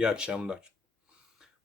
İyi akşamlar.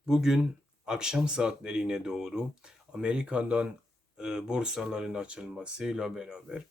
Bugün akşam saatlerine doğru Amerika'dan e, borsaların açılmasıyla beraber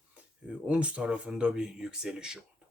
e, ons tarafında bir yükseliş oldu.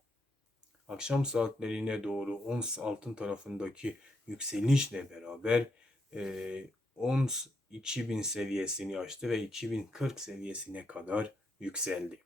Akşam saatlerine doğru ons altın tarafındaki yükselişle beraber e, ons 2000 seviyesini aştı ve 2040 seviyesine kadar yükseldi.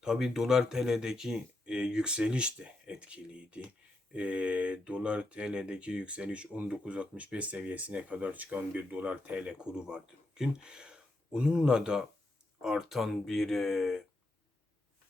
Tabi dolar TL'deki e, yükseliş de etkiliydi. E, dolar TL'deki yükseliş 19.65 seviyesine kadar çıkan bir dolar TL kuru vardı bugün. Onunla da artan bir e,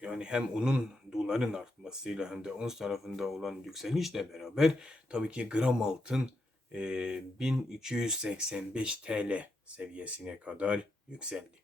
yani hem onun doların artmasıyla hem de ons tarafında olan yükselişle beraber tabii ki gram altın e, 1285 TL seviyesine kadar yükseldi.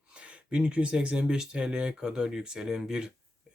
1285 TL'ye kadar yükselen bir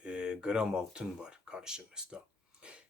e, gram altın var karşımızda.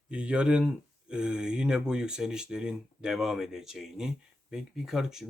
Yarın e, yine bu yükselişlerin devam edeceğini ve birkaç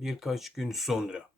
birkaç gün sonra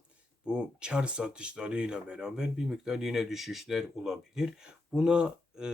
bu kar satışlarıyla beraber bir miktar yine düşüşler olabilir. Buna e,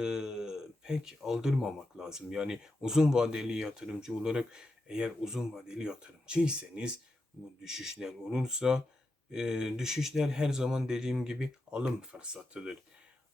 pek aldırmamak lazım. Yani uzun vadeli yatırımcı olarak eğer uzun vadeli yatırımcıysanız bu düşüşler olursa e, düşüşler her zaman dediğim gibi alım fırsatıdır.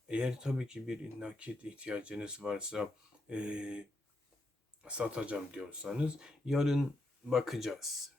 Eğer tabii ki bir nakit ihtiyacınız varsa e, satacağım diyorsanız yarın bakacağız.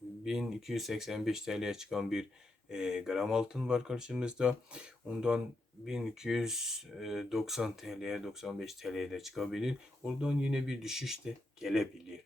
1285 TL'ye çıkan bir e, gram altın var karşımızda. Ondan 1290 TL'ye 95 TL'ye de çıkabilir. Oradan yine bir düşüş de gelebilir.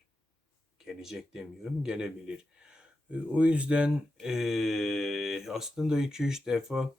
Gelecek demiyorum gelebilir. E, o yüzden e, aslında 2-3 defa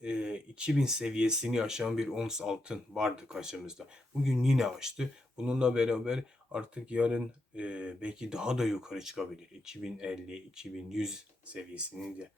e, 2000 seviyesini aşan bir ons altın vardı karşımızda. Bugün yine açtı. Bununla beraber artık yarın e, belki daha da yukarı çıkabilir. 2050-2100 seviyesini de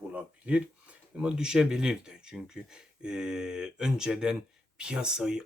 bulabilir. Ama düşebilir de. Çünkü e, önceden piyasayı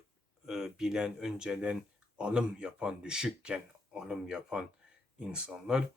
e, bilen, önceden alım yapan, düşükken alım yapan insanlar,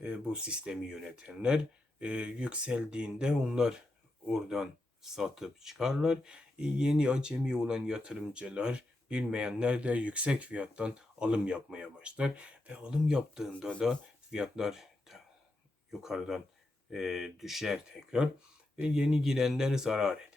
e, bu sistemi yönetenler e, yükseldiğinde onlar oradan satıp çıkarlar. E, yeni acemi olan yatırımcılar, bilmeyenler de yüksek fiyattan alım yapmaya başlar. Ve alım yaptığında da fiyatlar da yukarıdan e, düşer tekrar. Ve yeni girenler zarar eder.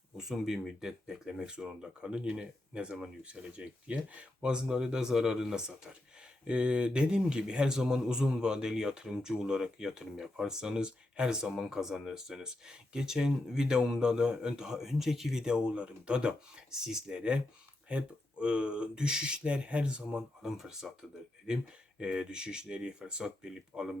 Uzun bir müddet beklemek zorunda kalır. Yine ne zaman yükselecek diye. Bazıları da zararına satar. Ee, dediğim gibi her zaman uzun vadeli yatırımcı olarak yatırım yaparsanız her zaman kazanırsınız. Geçen videomda da daha önceki videolarımda da sizlere hep e, düşüşler her zaman alım fırsatıdır dedim. E, düşüşleri fırsat bilip alım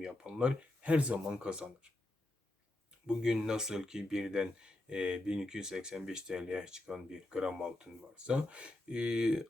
yapanlar her zaman kazanır. Bugün nasıl ki birden e, 1285 TL'ye çıkan bir gram altın varsa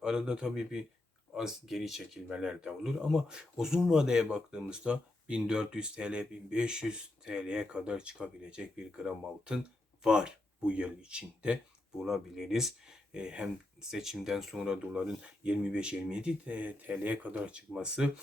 arada tabii bir az geri çekilmeler de olur ama uzun vadeye baktığımızda 1400 TL, 1500 TL'ye kadar çıkabilecek bir gram altın var bu yıl içinde bulabiliriz. Hem seçimden sonra doların 25-27 TL'ye kadar çıkması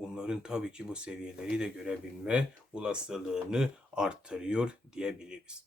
onların tabii ki bu seviyeleri de görebilme olasılığını arttırıyor diyebiliriz.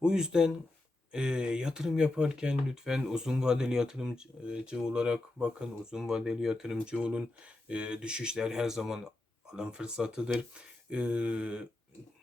O yüzden e, yatırım yaparken lütfen uzun vadeli yatırımcı olarak bakın. Uzun vadeli yatırımcı olun. E, düşüşler her zaman alım fırsatıdır. E,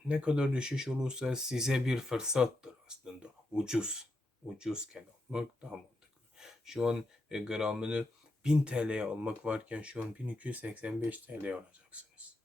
ne kadar düşüş olursa size bir fırsattır aslında. Ucuz. Ucuzken almak daha mantıklı. Şu an e, gramını 1000 TL'ye almak varken şu an 1285 TL'ye alacaksınız.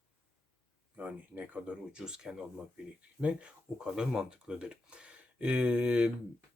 Yani ne kadar ucuzken almak biriktirmek o kadar mantıklıdır. Ee,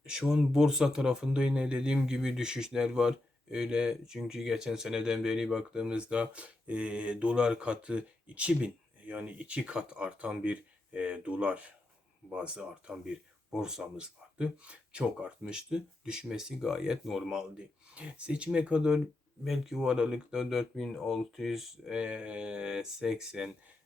şu an borsa tarafında yine dediğim gibi düşüşler var. Öyle çünkü geçen seneden beri baktığımızda e, dolar katı 2000 yani iki kat artan bir e, dolar bazı artan bir borsamız vardı. Çok artmıştı. Düşmesi gayet normaldi. Seçime kadar belki o aralıkta 4680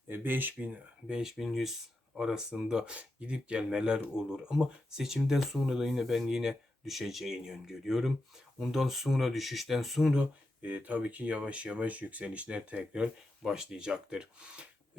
5000 5100 arasında gidip gelmeler olur. Ama seçimden sonra da yine ben yine düşeceğini öngörüyorum. Ondan sonra düşüşten sonra e, tabii ki yavaş yavaş yükselişler tekrar başlayacaktır.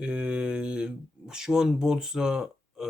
E, şu an borsa e,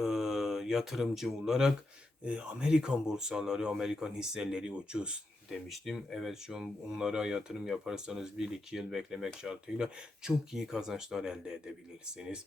yatırımcı olarak e, Amerikan borsaları, Amerikan hisseleri ucuz demiştim. Evet şu an onlara yatırım yaparsanız 1-2 yıl beklemek şartıyla çok iyi kazançlar elde edebilirsiniz.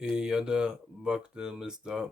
E, ya da baktığımızda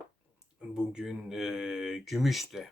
bugün e, gümüş de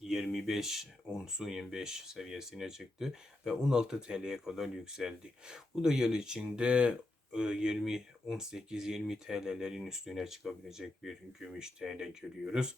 25 onsu 25 seviyesine çıktı ve 16 TL'ye kadar yükseldi. Bu da yıl içinde e, 20 18 20 TL'lerin üstüne çıkabilecek bir gümüş TL görüyoruz.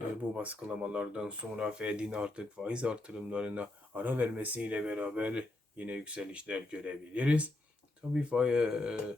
E, Bu baskılamalardan sonra Fed'in artık faiz artırımlarına ara vermesiyle beraber yine yükselişler görebiliriz. Tabii fa- e,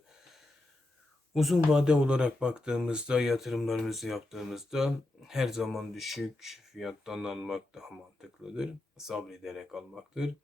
Uzun vade olarak baktığımızda yatırımlarımızı yaptığımızda her zaman düşük fiyattan almak daha mantıklıdır. Sabrederek almaktır.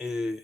Ee,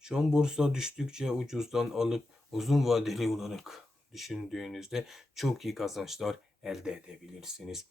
şu an borsa düştükçe ucuzdan alıp uzun vadeli olarak düşündüğünüzde çok iyi kazançlar elde edebilirsiniz.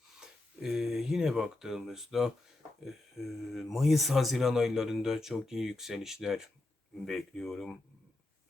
Ee, yine baktığımızda e, Mayıs-Haziran aylarında çok iyi yükselişler bekliyorum.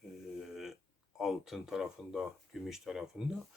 Ee, altın tarafında, gümüş tarafında.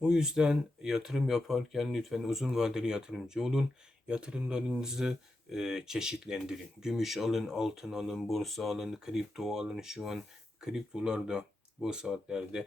O yüzden yatırım yaparken lütfen uzun vadeli yatırımcı olun. Yatırımlarınızı e, çeşitlendirin. Gümüş alın, altın alın, borsa alın, kripto alın. Şu an kriptolar da bu saatlerde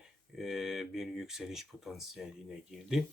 bir yükseliş potansiyeline girdi.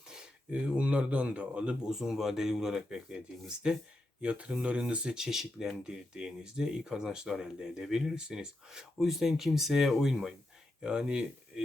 E, onlardan da alıp uzun vadeli olarak beklediğinizde yatırımlarınızı çeşitlendirdiğinizde iyi kazançlar elde edebilirsiniz. O yüzden kimseye uymayın. Yani e,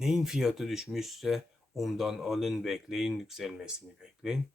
neyin fiyatı düşmüşse ondan alın bekleyin yükselmesini bekleyin.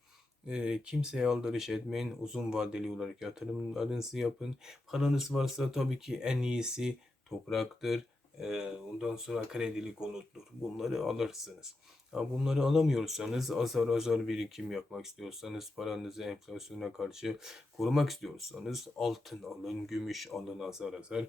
E, kimseye aldırış etmeyin. Uzun vadeli olarak yatırımlarınızı yapın. Paranız varsa tabii ki en iyisi topraktır. E, ondan sonra kredili konuttur. Bunları alırsınız. Ya bunları alamıyorsanız azar azar birikim yapmak istiyorsanız paranızı enflasyona karşı korumak istiyorsanız altın alın, gümüş alın azar azar,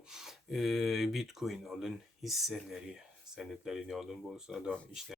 e, bitcoin alın, hisseleri, senetlerini alın borsada işlem